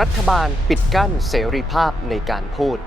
รัฐบาลปิดกั้นเสรีภาพในการพูด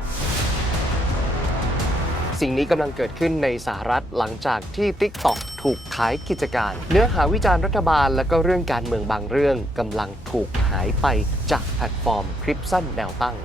สิ่งนี้กำลังเกิดขึ้นในสหรัฐหลังจากที่ TikTok ถูกขายกิจการ เนื้อหาวิจารณ์รัฐบาลและก็เรื่องการเมืองบางเรื่องกำลังถูกหายไปจากแพลตฟอร์มคลิปสั้นแนวตั้ง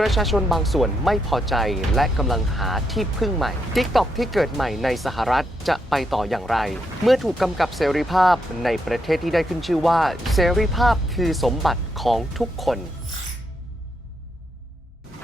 ประชาชนบางส่วนไม่พอใจและกำลังหาที่พึ่งใหม่ TikTok ที่เกิดใหม่ในสหรัฐจะไปต่ออย่างไร เมื่อถูกกำกับเสรีภาพในประเทศที่ได้ขึ้นชื่อว่า เสรีภาพคือสมบัติของทุกคน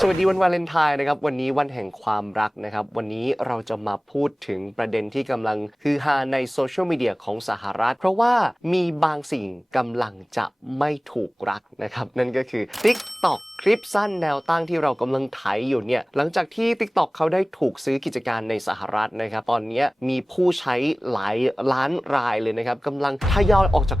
สวัสดีวันวาเลนไทน์นะครับวันนี้วันแห่งความรักนะครับ วันนี้เราจะมาพูดถึงประเด็นที่กำลังฮือฮาในโซเชียลมีเดียของสหรัฐ เพราะว่ามีบางสิ่งกำลังจะไม่ถูกรักนะครับ นั่นก็คือ TikTok คลิปสั้นแนวตั้งที่เรากำลังไถอยู่เนี่ยหลังจากที่ TikTok เขาได้ถูกซื้อกิจการในสหรัฐนะครับตอนนี้มีผู้ใช้หลายล้านรายเลยนะครับกำลังทยอยออกจาก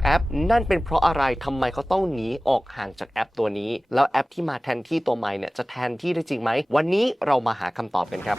แอป นั่นเป็นเพราะอะไรทำไมเขาต้องหนีออกห่างจากแอปตัวนี้ แล้วแอปที่มาแทนที่ตัวใหม่เนี่ยจะแทนที่ได้จริงไหมวันนี้เรามาหาคำตอบกันครับ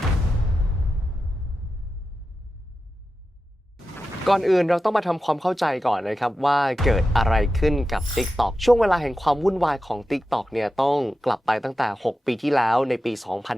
ก่อนอื่นเราต้องมาทำความเข้าใจก่อนนะครับว่าเกิดอะไรขึ้นกับ TikTok ช่วงเวลาแห่งความวุ่นวายของ TikTok เนี่ยต้องกลับไปตั้งแต่ 6 ปีที่แล้วในปี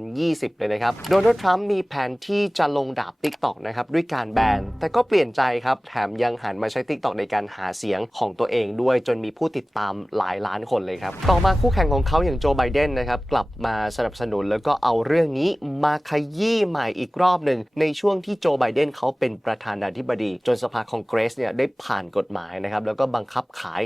2020 เลยนะครับโดนัลด์ทรัมป์มีแผนที่จะลงดาบ TikTok นะครับด้วยการแบน แต่ก็เปลี่ยนใจครับ แถมยังหันมาใช้ TikTok ในการหาเสียงของตัวเองด้วยจนมีผู้ติดตามหลายล้านคนเลยครับต่อมาคู่แข่งของเขาอย่างโจไบเดนนะครับกลับมาสนับสนุนแล้วก็เอาเรื่องนี้มาขยี้ใหม่อีกรอบหนึ่งในช่วงที่โจไบเดนเขาเป็นประธานาธิบดีจนสภาคองเกรสเนี่ยได้ผ่านกฎหมายนะครับ แล้วก็บังคับขาย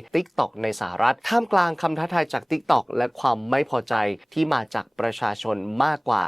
TikTok ในสหรัฐ ท่ามกลางคำท้าทายจาก TikTok และความไม่พอใจที่มาจากประชาชนมากกว่า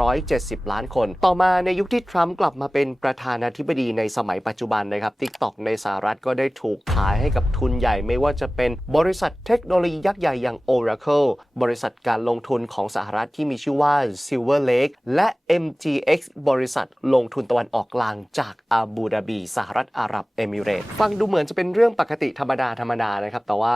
170 ล้านคน ต่อมาในยุคที่ทรัมป์กลับมาเป็นประธานาธิบดีในสมัยปัจจุบันนะครับ TikTok ในสหรัฐก็ได้ถูกขายให้กับทุนใหญ่ไม่ว่าจะเป็นบริษัทเทคโนโลยียักษ์ใหญ่อย่าง Oracle บริษัทการลงทุนของสหรัฐที่มีชื่อว่า Silver Lake และ MGX บริษัทลงทุนตะวันออกกลางจากอาบูดาบีสหรัฐอาหรับเอมิเรตส์ฟังดูเหมือนจะเป็นเรื่องปกติธรรมดาธรรมดานะครับแต่ว่า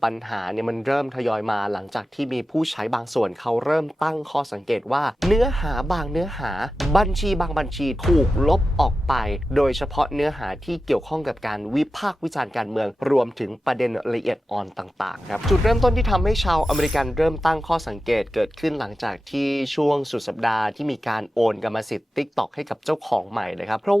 ปัญหาเนี่ยมันเริ่มทยอยมาหลังจากที่มีผู้ใช้บางส่วนเขาเริ่มตั้งข้อสังเกตว่า เนื้อหาบางเนื้อหา บัญชีบางบัญชีถูกลบออกไป โดยเฉพาะเนื้อหาที่เกี่ยวข้องกับการวิพากษ์วิจารณ์การเมือง รวมถึงประเด็นละเอียดอ่อนต่างๆครับจุดเริ่มต้นที่ทำให้ชาวอเมริกันเริ่มตั้งข้อสังเกตเกิดขึ้นหลังจากที่ช่วงสุดสัปดาห์ที่มีการโอนกรรมสิทธิ์ TikTok ให้กับเจ้าของใหม่นะครับเพราะ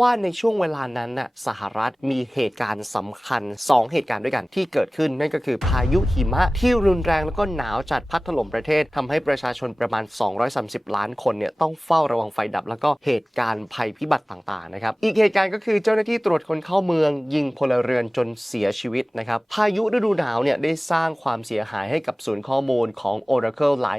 ว่าในช่วงเวลานั้นน่ะสหรัฐมีเหตุการณ์สำคัญ 2 เหตุการณ์ด้วยกันที่เกิดขึ้น นั่นก็คือพายุหิมะที่รุนแรงแล้วก็หนาวจัดพัดถล่มประเทศทำให้ประชาชนประมาณ 230 ล้านคนเนี่ยต้องเฝ้าระวังไฟดับ แล้วก็เหตุการณ์ภัยพิบัติต่างๆนะครับอีกเหตุการณ์ก็คือเจ้าหน้าที่ตรวจคนเข้าเมือง ยิงพลเรือนจนเสียชีวิตนะครับพายุฤดูหนาวเนี่ยได้สร้างความเสียหายให้กับศูนย์ข้อมูลของ Oracle หลาย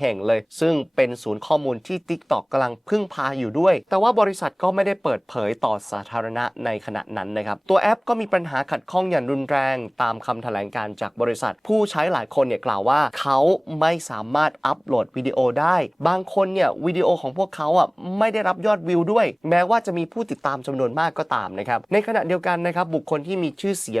แห่งเลย ซึ่งเป็นศูนย์ข้อมูลที่ TikTok กำลังพึ่งพาอยู่ด้วย แต่ว่าบริษัทก็ไม่ได้เปิดเผยต่อสาธารณะในขณะนั้นนะครับ ตัวแอปก็มีปัญหาขัดข้องอย่างรุนแรงตามคำแถลงการจากบริษัท ผู้ใช้หลายคนเนี่ยกล่าวว่าเขาไม่สามารถอัปโหลดวิดีโอได้ บางคนเนี่ยวิดีโอของพวกเขาอะไม่ได้รับยอดวิวด้วย แม้ว่าจะมีผู้ติดตามจำนวนมากก็ตามนะครับ ในขณะเดียวกันนะครับบุคคลที่มีชื่อเสีย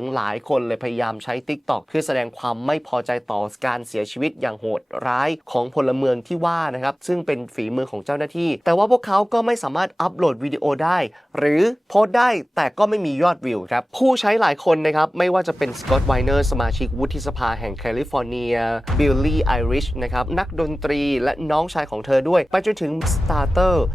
งหลายคนเลยพยายามใช้ TikTok เพื่อแสดงความไม่พอใจต่อการเสียชีวิตอย่างโหดร้ายของพลเมืองที่ว่านะครับซึ่งเป็นฝีมือของเจ้าหน้าที่ แต่ว่าพวกเขาก็ไม่สามารถอัปโหลดวิดีโอได้ หรือโพสต์ได้แต่ก็ไม่มียอดวิวครับ ผู้ใช้หลายคนนะครับ ไม่ว่าจะเป็นสกอตไวเนอร์สมาชิกวุฒิสภาแห่งแคลิฟอร์เนียบิลลี่ไอริชนะครับ นักดนตรีและน้องชายของเธอด้วย ไปจนถึงสตาร์เตอร์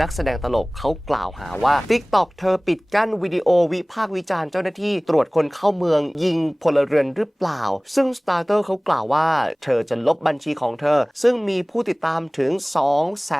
นักแสดงตลกเขากล่าวหาว่า TikTok เธอปิดกั้นวิดีโอวิพากษ์วิจารณ์เจ้าหน้าที่ตรวจคนเข้าเมืองยิงพลเรือนหรือเปล่า ซึ่งสตาร์เตอร์เขากล่าวว่า เธอจะลบบัญชีของเธอ ซึ่งมีผู้ติดตามถึง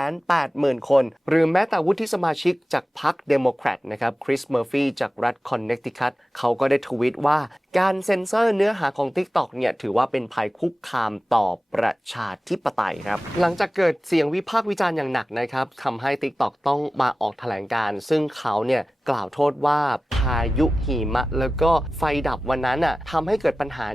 280,000 คน หรือแม้แต่วุฒิสมาชิกจากพรรคเดโมแครตนะครับคริสเมอร์ฟีจากรัฐคอนเนติคัตเขาก็ได้ทวิตว่า การเซ็นเซอร์เนื้อหาของ TikTok เนี่ยถือว่าเป็นภัยคุกคามต่อประชาธิปไตยครับ หลังจากเกิดเสียงวิพากษ์วิจารณ์อย่างหนักนะครับทำให้ TikTok ต้องมาออกแถลงการ์ซึ่งเขาเนี่ยกล่าวโทษว่าพายุหิมะ แล้วก็ไฟดับวันนั้นน่ะทำให้เกิดปัญหา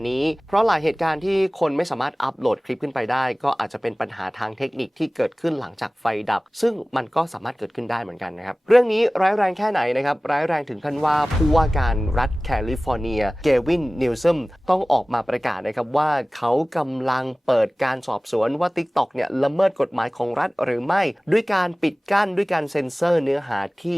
นี้ เพราะหลายเหตุการณ์ที่คนไม่สามารถอัปโหลดคลิปขึ้นไปได้ ก็อาจจะเป็นปัญหาทางเทคนิคที่เกิดขึ้นหลังจากไฟดับ ซึ่งมันก็สามารถเกิดขึ้นได้เหมือนกันนะครับเรื่องนี้ร้ายแรงแค่ไหนนะครับร้ายแรงถึงขั้นว่าผู้ว่าการรัฐแคลิฟอร์เนียเกวิวิน นิวซึมต้องออกมาประกาศนะครับว่าเขากำลังเปิดการสอบสวนว่า TikTok เนี่ยละเมิดกฎหมายของรัฐหรือไม่ ด้วยการปิดกั้นด้วยการเซ็นเซอร์เนื้อหาที่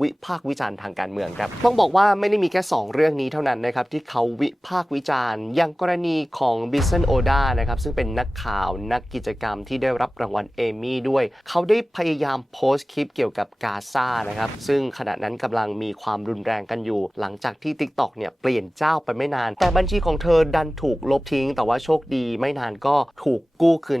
วิพากษ์วิจารณ์ทางการเมืองครับต้องบอกว่าไม่ได้มีแค่ 2 เรื่องนี้เท่านั้นนะครับที่เขาวิพากษ์วิจารณ์อย่างกรณีของบิสันโอดานะครับซึ่งเป็นนักข่าวนักกิจกรรมที่ได้รับรางวัลเอมี่ด้วย เขาได้พยายามโพสต์คลิปเกี่ยวกับกาซานะครับซึ่งขณะนั้นกำลังมีความรุนแรงกันอยู่ หลังจากที่ TikTok เนี่ยเปลี่ยนเจ้าไปไม่นานแต่บัญชีของเธอดันถูกลบทิ้ง แต่ว่าโชคดีไม่นานก็ถูก กู้คืน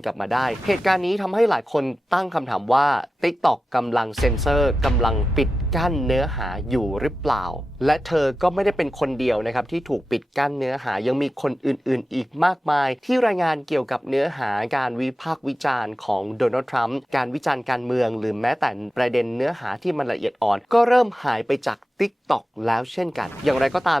กลับมาได้ เหตุการณ์นี้ทำให้หลายคนตั้งคำถามว่า TikTok กำลังเซ็นเซอร์กำลังปิดกั้นเนื้อหาอยู่หรือเปล่า และเธอก็ไม่ได้เป็นคนเดียวนะครับที่ถูกปิดกั้นเนื้อหายังมีคนอื่น ๆ อีกมากมาย ที่รายงานเกี่ยวกับเนื้อหาการวิพากษ์วิจารณ์ของโดนัลด์ทรัมป์การวิจารณ์การเมือง หรือแม้แต่ประเด็นเนื้อหาที่มันละเอียดอ่อน ก็เริ่มหายไปจาก TikTok แล้วเช่นกัน อย่างไรก็ตาม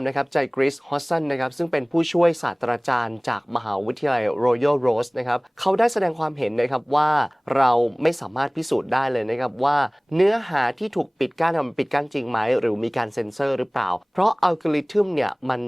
นะครับใจกริสฮอสซันนะครับซึ่งเป็นผู้ช่วยศาสตราจารย์จากมหาวิทยาลัย Royal Roast นะครับเขาได้แสดงความเห็นนะครับว่าเราไม่สามารถพิสูจน์ได้เลยนะครับว่าเนื้อหาที่ถูกปิดกั้นมันปิดกั้นจริงไหมหรือมีการเซ็นเซอร์หรือเปล่า เพราะอัลกอริทึมเนี่ยมัน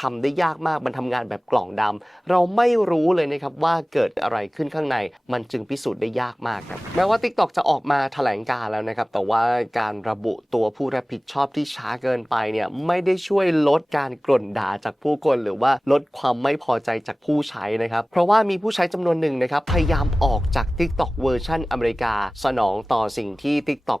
ทำได้ยากมากมันทำงานแบบกล่องดำเราไม่รู้เลยนะครับว่าเกิดอะไรขึ้นข้างใน มันจึงพิสูจน์ได้ยากมากครับแม้ว่า TikTok จะออกมาแถลงการแล้วนะครับแต่ว่าการระบุตัวผู้รับผิดชอบที่ช้าเกินไปเนี่ยไม่ได้ช่วยลดการกล่นด่าจากผู้คนหรือว่าลดความไม่พอใจจากผู้ใช้นะครับเพราะว่ามีผู้ใช้จำนวนหนึ่งนะครับพยายามออกจาก TikTok เวอร์ชันอเมริกา สนองต่อสิ่งที่ TikTok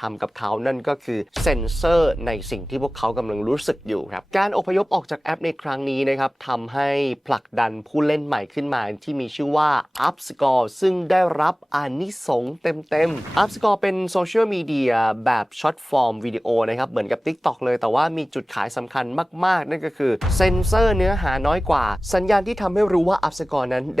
ทำกับเขานั่นก็คือเซ็นเซอร์ในสิ่งที่พวกเขากำลังรู้สึกอยู่ครับการอพยพออกจากแอปในครั้งนี้นะครับทำให้ผลักดันผู้เล่นใหม่ขึ้นมาที่มีชื่อว่า Upscore ซึ่งได้รับอานิสงส์เต็มๆ Upscore เป็นโซเชียลมีเดียแบบช็อตฟอร์มวิดีโอนะครับเหมือนกับ TikTok เลย แต่ว่ามีจุดขายสำคัญมาก ๆ นั่นก็คือเซ็นเซอร์เนื้อหาน้อยกว่า สัญญาณที่ทำให้รู้ว่า Upscore นั้นไ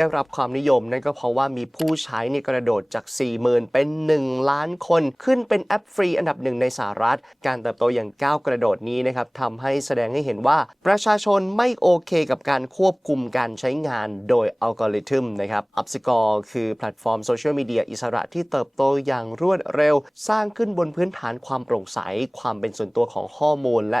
ด้รับความนิยมนั่นก็เพราะว่ามีผู้ใช้ในกระโดดจาก 40,000 เป็น 1 ล้านคน ขึ้นเป็นแอปฟรีอันดับหนึ่งในสหรัฐ การเติบโตอย่างก้าวกระโดดนี้นะครับทำให้แสดงให้เห็นว่าประชาชนไม่โอเคกับการควบคุมการใช้งานโดยอัลกอริทึมนะครับ Upscore คือแพลตฟอร์มโซเชียลมีเดียอิสระที่เติบโตอย่างรวดเร็ว สร้างขึ้นบนพื้นฐานความโปร่งใส ความเป็นส่วนตัวของข้อมูล และ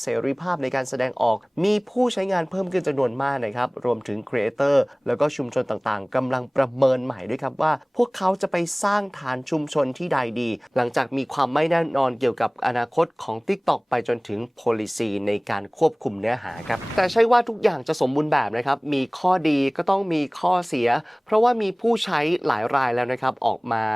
เสรีภาพในการแสดงออก มีผู้ใช้งานเพิ่มขึ้นจำนวนมากนะครับรวมถึงครีเอเตอร์แล้วก็ชุมชนต่างๆกำลังประเมินใหม่ด้วยครับว่า พวกเขาจะไปสร้างฐานชุมชนที่ใดดี หลังจากมีความไม่แน่นอนเกี่ยวกับอนาคตของ TikTok ไปจนถึง policy ในการควบคุมเนื้อหาครับ แต่ใช่ว่าทุกอย่างจะสมบูรณ์แบบนะครับ มีข้อดีก็ต้องมีข้อเสีย เพราะว่ามีผู้ใช้หลายรายแล้วนะครับออกมา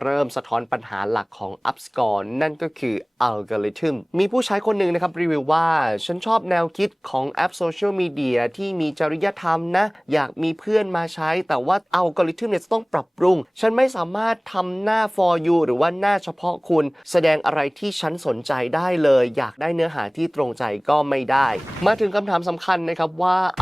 เริ่มสะท้อนปัญหาหลักของ Upscore นั่นก็คืออัลกอริทึมมีผู้ใช้คนหนึ่งนะครับรีวิวว่า ฉันชอบแนวคิดของแอปโซเชียลมีเดียที่มีจริยธรรมนะ อยากมีเพื่อนมาใช้แต่ว่าอัลกอริทึมเนี่ยจะต้องปรับปรุง ฉันไม่สามารถทำหน้า for you หรือว่าหน้าเฉพาะคุณ แสดงอะไรที่ฉันสนใจได้เลย อยากได้เนื้อหาที่ตรงใจก็ไม่ได้ มาถึงคำถามสำคัญนะครับว่า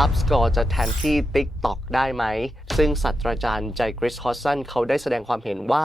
Upscore จะแทนที่ TikTok ได้ไหม ซึ่งศาสตราจารย์ใจกริสฮอสซันเขาได้แสดงความเห็นว่า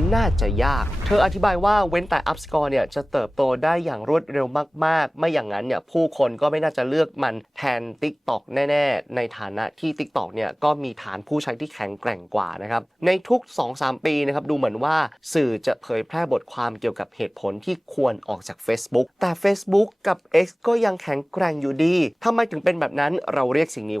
น่าจะยาก เธออธิบายว่าเว้นแต่ Upscore เนี่ยจะเติบโตได้อย่างรวดเร็วมาก ๆ ไม่อย่างนั้นเนี่ยผู้คนก็ไม่น่าจะเลือกมันแทน TikTok แน่ ๆ ในฐานะที่ TikTok เนี่ยก็มีฐานผู้ใช้ที่แข็งแกร่งกว่านะครับ ในทุก 2-3 ปีนะครับดูเหมือนว่าสื่อจะเผยแพร่บทความเกี่ยวกับเหตุผลที่ควรออกจาก Facebook แต่ Facebook กับ X ก็ยังแข็งแกร่งอยู่ดีทำไมถึงเป็นแบบนั้นเราเรียกสิ่งนี้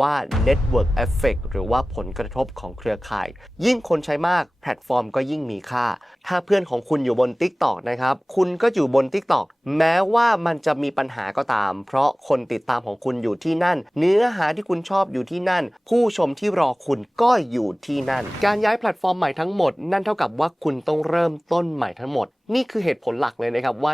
ว่า Network Effect หรือว่าผลกระทบของเครือข่าย ยิ่งคนใช้มากแพลตฟอร์มก็ยิ่งมีค่า ถ้าเพื่อนของคุณอยู่บน TikTok นะครับ คุณก็อยู่บน TikTok แม้ว่ามันจะมีปัญหาก็ตาม เพราะคนติดตามของคุณอยู่ที่นั่น เนื้อหาที่คุณชอบอยู่ที่นั่น ผู้ชมที่รอคุณก็อยู่ที่นั่นการย้ายแพลตฟอร์มใหม่ทั้งหมด นั่นเท่ากับว่าคุณต้องเริ่มต้นใหม่ทั้งหมด นี่คือเหตุผลหลักเลยนะครับ ว่า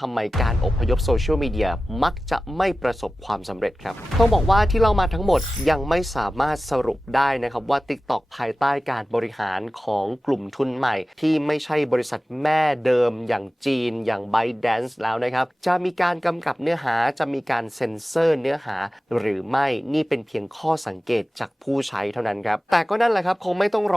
ทำไมการอพยพโซเชียลมีเดียมักจะไม่ประสบความสำเร็จครับ ต้องบอกว่าที่เรามาทั้งหมดยังไม่สามารถสรุปได้นะครับ ว่า TikTok ภายใต้การบริหารของกลุ่มทุนใหม่ ที่ไม่ใช่บริษัทแม่เดิมอย่างจีนอย่าง ByteDance แล้วนะครับ จะมีการกำกับเนื้อหาจะมีการเซ็นเซอร์เนื้อหา หรือไม่นี่เป็นเพียงข้อสังเกตจากผู้ใช้เท่านั้นครับแต่ก็นั่นแหละครับคงไม่ต้องร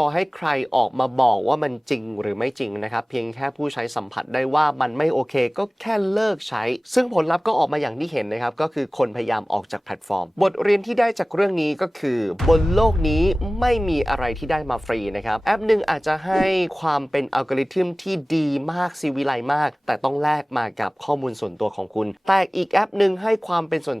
อให้ใครออกมาบอกว่ามันจริงหรือไม่จริงนะครับเพียงแค่ผู้ใช้สัมผัสได้ว่ามันไม่โอเค ก็แค่เลิกใช้ ซึ่งผลลัพธ์ก็ออกมาอย่างที่เห็นนะครับ ก็คือคนพยายามออกจากแพลตฟอร์ม บทเรียนที่ได้จากเรื่องนี้ก็คือบนโลกนี้ไม่มีอะไรที่ได้มาฟรีนะครับ แอปหนึ่งอาจจะให้ความเป็นอัลกอริทึมที่ดีมากซีวิไลมาก แต่ต้องแลกมากับข้อมูลส่วนตัวของคุณ แต่อีกแอปหนึ่งให้ความเป็นส่วน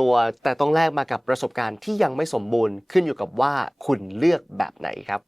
ตัว แต่ต้องแลกมากับประสบการณ์ที่ยังไม่สมบูรณ์ ขึ้นอยู่กับว่าคุณเลือกแบบไหนครับ